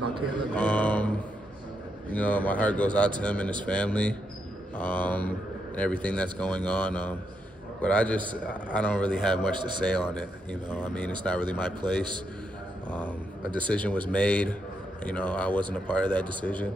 about Caleb? Um, you know, my heart goes out to him and his family, um, and everything that's going on. Um, but I just, I don't really have much to say on it. You know, I mean, it's not really my place. Um, a decision was made. You know, I wasn't a part of that decision,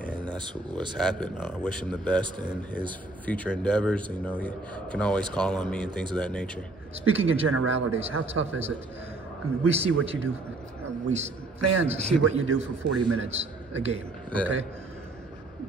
and that's what's happened. Uh, I wish him the best in his future endeavors. You know, he can always call on me and things of that nature. Speaking in generalities, how tough is it? I mean, we see what you do. We fans see what you do for 40 minutes a game. Okay. Yeah.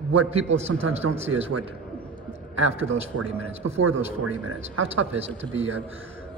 What people sometimes don't see is what after those 40 minutes, before those 40 minutes. How tough is it to be a,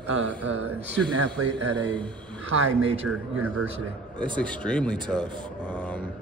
a, a student athlete at a high major university? It's extremely tough. Um,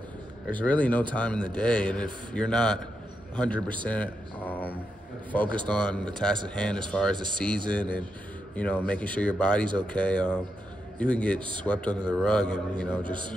there's really no time in the day, and if you're not 100% um, focused on the task at hand as far as the season and you know making sure your body's okay, um, you can get swept under the rug and you know just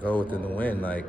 go within the wind. Like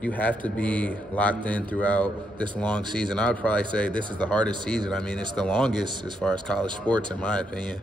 you have to be locked in throughout this long season. I would probably say this is the hardest season. I mean, it's the longest as far as college sports, in my opinion.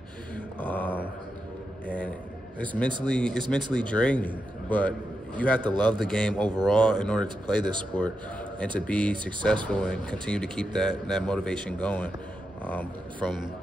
Um, and it's mentally it's mentally draining, but you have to love the game overall in order to play this sport and to be successful and continue to keep that that motivation going um, from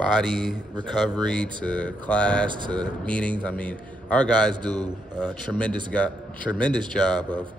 body recovery to class to meetings. I mean, our guys do a tremendous tremendous job of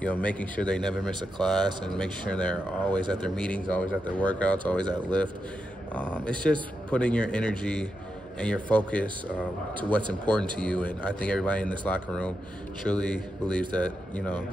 you know making sure they never miss a class and make sure they're always at their meetings, always at their workouts, always at lift. Um, it's just putting your energy and your focus um, to what's important to you. And I think everybody in this locker room truly believes that, you know,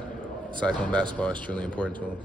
Cyclone basketball is truly important to them.